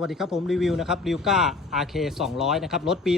วัสดีครับผมรีวิวนะครับริวก้า RK 200 นะครับ รถปี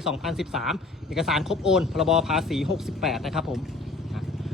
2013 เอกสารครบโอนพรบภาษี 68 นะครับผม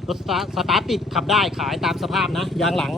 รถสตาร์ทตติดขับได้ขายตามสภาพนะ ยางหลัง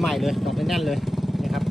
ใหม่ๆเลยบอกแน่นๆเลยนะครับ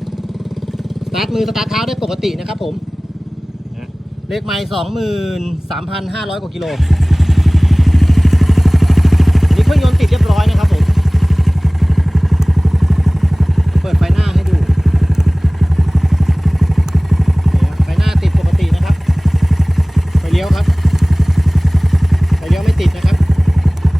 สตาร์ทมือสตาร์ทเท้าได้ปกตินะครับผม เลขไมล์23,500 กว่ากิโล